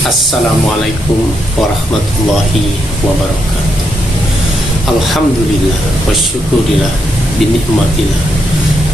Assalamualaikum warahmatullahi wabarakatuh. Alhamdulillah wa syukurillah binikmatillah.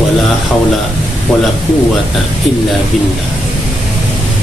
Wala hawla wala quwata illa billah.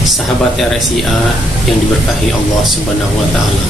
Sahabat RSIA yang diberkahi Allah subhanahu wa ta'ala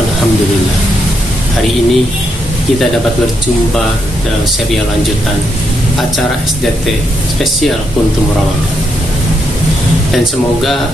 Alhamdulillah. Hari ini kita dapat berjumpa dalam serial lanjutan acara SDT spesial untuk Ramadan. Dan semoga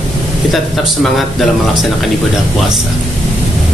kita tetap semangat dalam melaksanakan ibadah puasa.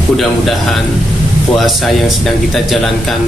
Mudah-mudahan puasa yang sedang kita jalankan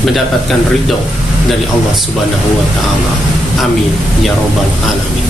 mendapatkan ridho dari Allah Subhanahu wa taala. Amin ya robbal alamin.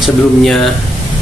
Sebelumnya,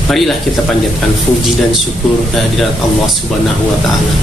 marilah kita panjatkan puji dan syukur kehadirat Allah Subhanahu wa taala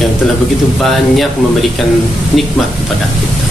yang telah begitu banyak memberikan nikmat kepada kita.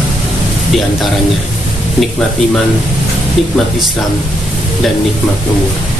Di antaranya nikmat iman, nikmat Islam, dan nikmat umur.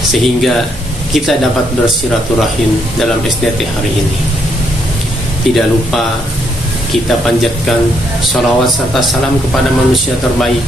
Sehingga kita dapat bersiraturahim dalam SDT hari ini. Tidak lupa kita panjatkan salawat serta salam kepada manusia terbaik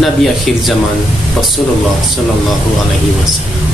Nabi akhir zaman Rasulullah Shallallahu Alaihi Wasallam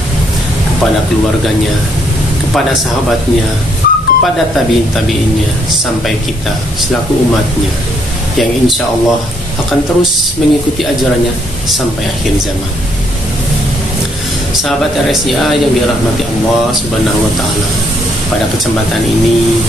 kepada keluarganya, kepada sahabatnya, kepada tabiin tabiinnya sampai kita selaku umatnya yang insya Allah akan terus mengikuti ajarannya sampai akhir zaman. Sahabat RSIA yang dirahmati Allah Subhanahu wa taala. Pada kesempatan ini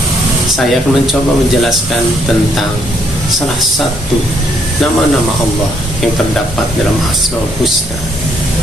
saya akan mencoba menjelaskan tentang salah satu nama-nama Allah yang terdapat dalam Asmaul Husna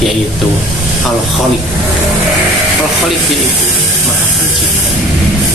yaitu Al-Khaliq. Al-Khaliq yaitu Maha Pencipta.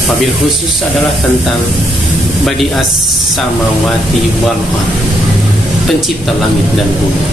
Wabil khusus adalah tentang Badi as-samawati wal Pencipta langit dan bumi.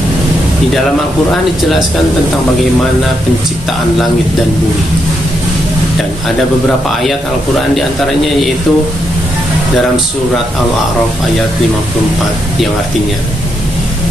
Di dalam Al-Quran dijelaskan tentang bagaimana penciptaan langit dan bumi. Dan ada beberapa ayat Al-Quran di antaranya yaitu dalam surat Al-A'raf ayat 54 yang artinya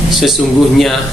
Sesungguhnya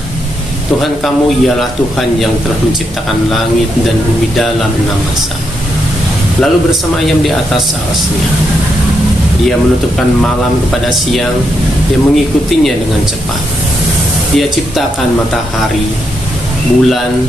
Tuhan kamu ialah Tuhan yang telah menciptakan langit dan bumi dalam enam masa. Lalu bersama yang di atas arasnya. Dia menutupkan malam kepada siang Yang mengikutinya dengan cepat dia ciptakan matahari, bulan,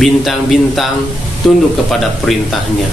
bintang-bintang tunduk kepada perintahnya.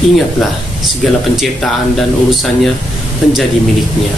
Ingatlah segala penciptaan dan urusannya menjadi miliknya.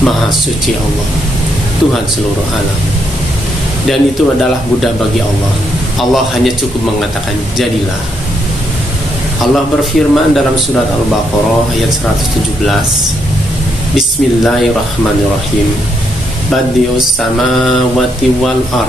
Maha suci Allah, Tuhan seluruh alam. Dan itu adalah mudah bagi Allah. Allah hanya cukup mengatakan jadilah. Allah berfirman dalam surat Al-Baqarah ayat 117 Bismillahirrahmanirrahim badius samawati wal ar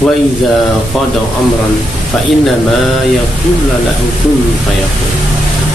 wa idza qada amran fa inna ma yaqulu lahu kun fayakun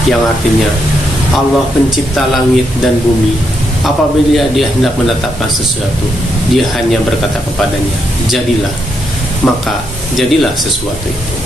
yang artinya Allah pencipta langit dan bumi. Apabila dia hendak menetapkan sesuatu dia hanya berkata kepadanya jadilah. Maka jadilah sesuatu itu.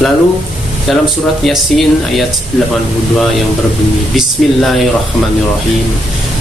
Lalu dalam surat Yasin ayat 82 yang berbunyi Bismillahirrahmanirrahim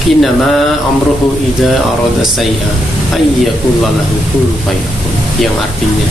Innama amruhu idza arada say'a ayyakullalahu kun fayakun. Yang artinya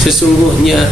sesungguhnya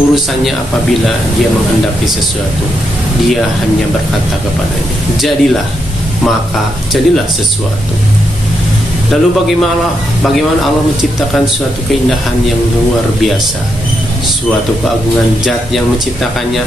urusannya apabila dia menghendaki sesuatu dia hanya berkata kepadanya jadilah. Maka jadilah sesuatu. Lalu bagaimana bagaimana Allah menciptakan suatu keindahan yang luar biasa? Suatu keagungan zat yang menciptakannya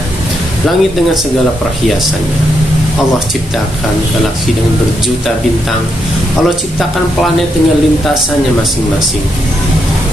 langit dengan segala perhiasannya Allah ciptakan galaksi dengan berjuta bintang. Allah ciptakan planet dengan lintasannya masing-masing.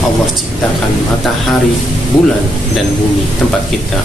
Allah ciptakan matahari, bulan, dan bumi tempat kita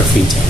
berpijak.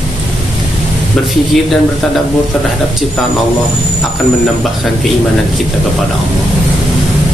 Berfikir dan bertadabur terhadap ciptaan Allah akan menambahkan keimanan kita kepada Allah.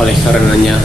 Oleh karenanya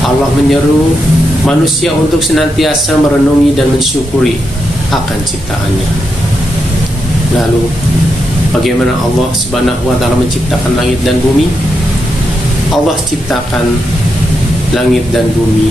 Allah menyeru manusia untuk senantiasa merenungi dan mensyukuri akan ciptaannya. Lalu Bagaimana Allah Subhanahu wa taala menciptakan langit dan bumi? Allah ciptakan langit dan bumi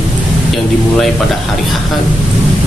yang dimulai pada hari Ahad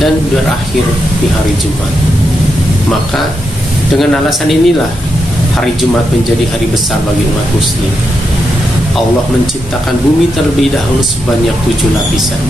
dan berakhir di hari Jumat. Maka dengan alasan inilah hari Jumat menjadi hari besar bagi umat muslim. Allah menciptakan bumi terlebih dahulu sebanyak tujuh lapisan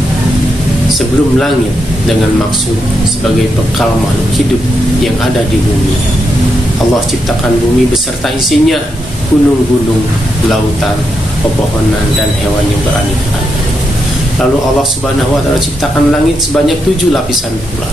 sebelum langit dengan maksud sebagai bekal makhluk hidup yang ada di bumi. Allah ciptakan bumi beserta isinya gunung-gunung, lautan, pepohonan dan hewan yang beraneka Lalu Allah Subhanahu wa taala ciptakan langit sebanyak tujuh lapisan pula.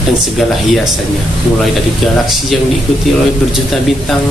dan segala hiasannya mulai dari galaksi yang diikuti oleh berjuta bintang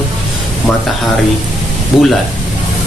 matahari bulan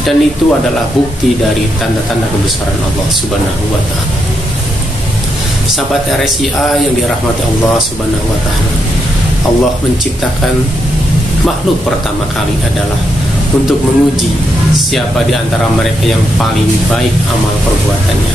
dan itu adalah bukti dari tanda-tanda kebesaran Allah Subhanahu wa taala. Sahabat RSIA yang dirahmati Allah Subhanahu wa taala. Allah menciptakan makhluk pertama kali adalah untuk menguji siapa di antara mereka yang paling baik amal perbuatannya.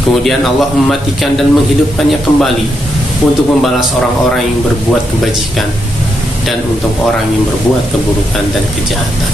Kemudian Allah mematikan dan menghidupkannya kembali untuk membalas orang-orang yang berbuat kebajikan dan untuk orang yang berbuat keburukan dan kejahatan.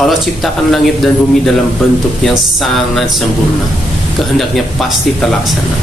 Allah ciptakan langit dan bumi dalam bentuk yang sangat sempurna. Kehendaknya pasti terlaksana.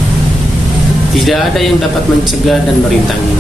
Tidak ada yang dapat mencegah dan merintanginya.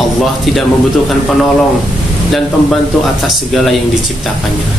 Allah tidak membutuhkan penolong dan pembantu atas segala yang diciptakannya.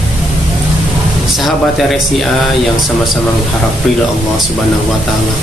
Sahabat RSIA yang sama-sama mengharap ridha Allah Subhanahu wa taala.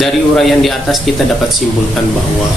Dari uraian di atas kita dapat simpulkan bahwa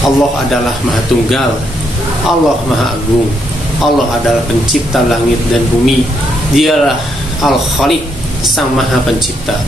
Allah adalah Maha Tunggal, Allah Maha Agung, Allah adalah pencipta langit dan bumi. Dialah Al-Khaliq, Sang Maha Pencipta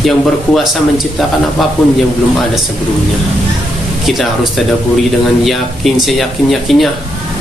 yang berkuasa menciptakan apa pun yang belum ada sebelumnya. Kita harus tadaburi dengan yakin seyakin-yakinnya.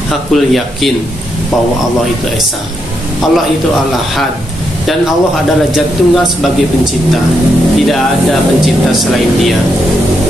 Hakul yakin bahwa Allah itu Esa. Allah itu Al-Ahad dan Allah adalah Jat Tunggal sebagai pencipta. Tidak ada pencipta selain Dia.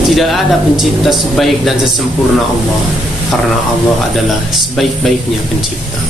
Tidak ada pencipta sebaik dan sesempurna Allah karena Allah adalah sebaik-baiknya pencipta.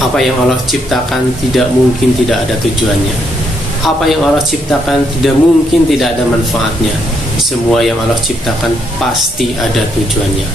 Apa yang Allah ciptakan tidak mungkin tidak ada tujuannya. Apa yang Allah ciptakan tidak mungkin tidak ada manfaatnya. Semua yang Allah ciptakan pasti ada tujuannya.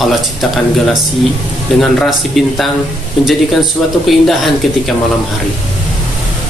Allah ciptakan galaksi dengan rasi bintang menjadikan suatu keindahan ketika malam hari.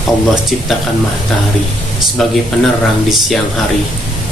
Allah ciptakan matahari sebagai penerang di siang hari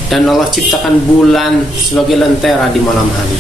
dan Allah ciptakan bulan sebagai lentera di malam hari.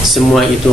Semua itu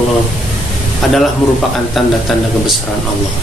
adalah merupakan tanda-tanda kebesaran Allah.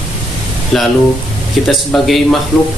Lalu kita sebagai makhluk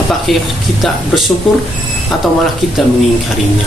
apakah kita bersyukur atau malah kita mengingkarinya?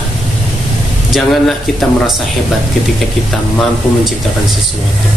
Janganlah kita merasa hebat ketika kita mampu menciptakan sesuatu.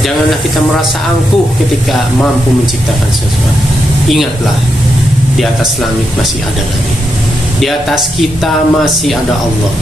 Janganlah kita merasa angkuh ketika mampu menciptakan sesuatu. Ingatlah, di atas langit masih ada langit di atas kita masih ada Allah.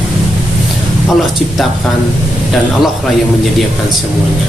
Allah ciptakan dan Allah lah yang menyediakan semuanya.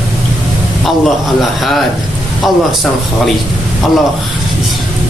Allah Al-Ahad, Allah Sang Khalik, Allah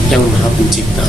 yang Maha Pencipta.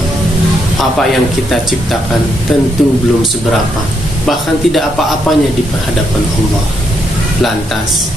Apa yang kita ciptakan tentu belum seberapa, bahkan tidak apa-apanya di hadapan Allah. Lantas,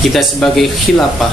kita sebagai khilafah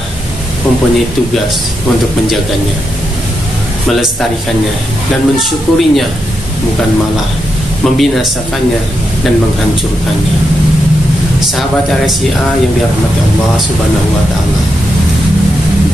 mempunyai tugas untuk menjaganya, melestarikannya, dan mensyukurinya bukan malah membinasakannya dan menghancurkannya. Sahabat RSIA yang dirahmati Allah Subhanahu wa taala.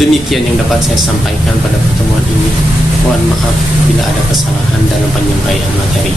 Demikian yang dapat saya sampaikan pada pertemuan ini. Mohon maaf bila ada kesalahan dalam penyampaian materi.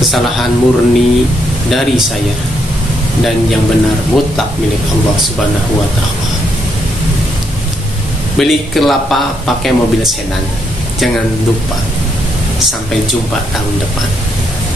Kesalahan murni dari saya dan yang benar mutlak milik Allah Subhanahu wa taala. Beli kelapa pakai mobil sedan. Jangan lupa Sampai jumpa tahun depan.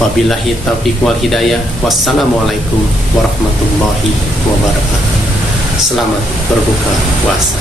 Wabillahi taufiq wal hidayah. Wassalamualaikum warahmatullahi wabarakatuh. Selamat berbuka puasa.